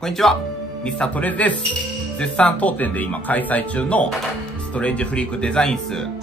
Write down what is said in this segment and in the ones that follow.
こんにちは、ミスタートレーズです。絶賛当店で今開催中のストレンジフリークデザインス20周年の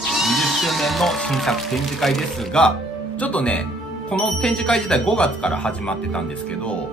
新作展示会ですが、ちょっとね、この展示会自体5月から始まってたんですけど、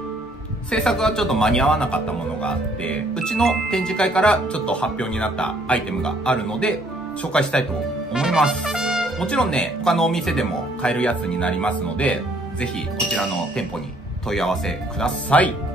制作がちょっと間に合わなかったものがあって、うちの展示会からちょっと発表になったアイテムがあるので、紹介したいと思います。もちろんね、他のお店でも買えるやつになりますので、ぜひこちらの店舗に問い合わせください。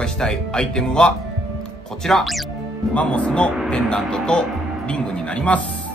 介したいアイテムは、こちら。マンモスのペンダントとリングになります。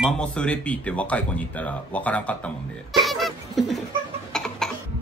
マンモスレピーって若い子に言ったらわからんかったもんで。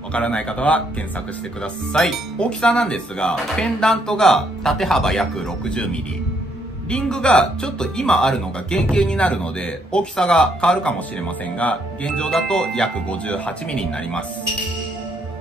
わからない方は検索してください。大きさなんですが、ペンダントが縦幅約 60mm。リングがちょっと今あるのが原型になるので、大きさが変わるかもしれませんが、現状だと約 58mm になります。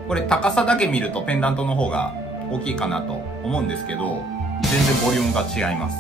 これ高さだけ見るとペンダントの方が大きいかなと思うんですけど、全然ボリュームが違います。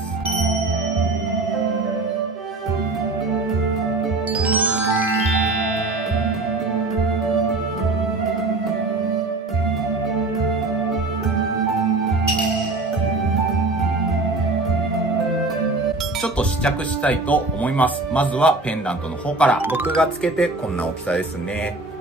ちょっと試着したいと思います。まずはペンダントの方から。僕がつけてこんな大きさですね。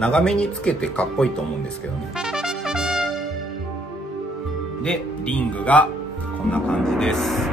長めにつけてかっこいいと思うんですけどね。で、リングがこんな感じです。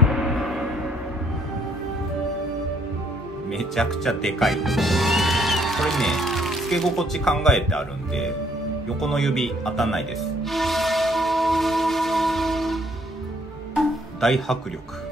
めちゃくちゃでかい。これね、つけ心地考えてあるんで、横の指当たんないです大迫力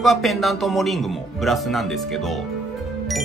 ここがペンダントもリングもブラスなんですけどこ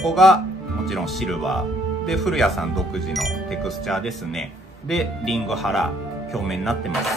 こがもちろんシルバー。で古谷さん独自のテクスチャーですね。でリング腹表面になってます。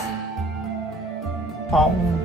ポン。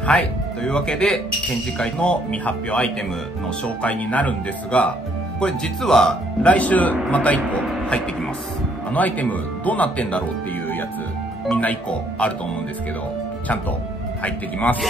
はい。というわけで展示会の未発表アイテムの紹介になるんですがこれ実は来週また1個入ってきます。あのアイテムどうなってんだろうっていうやつみんな1個あると思うんですけどちゃんと入ってきます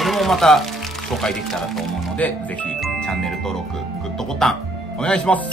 それもまた紹介できたらと思うのでぜひチャンネル登録グッドボタンお願いします。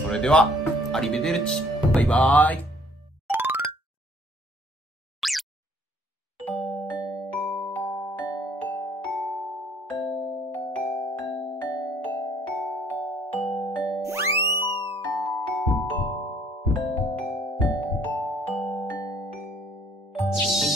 それではアリベデルチ。バイバーイこ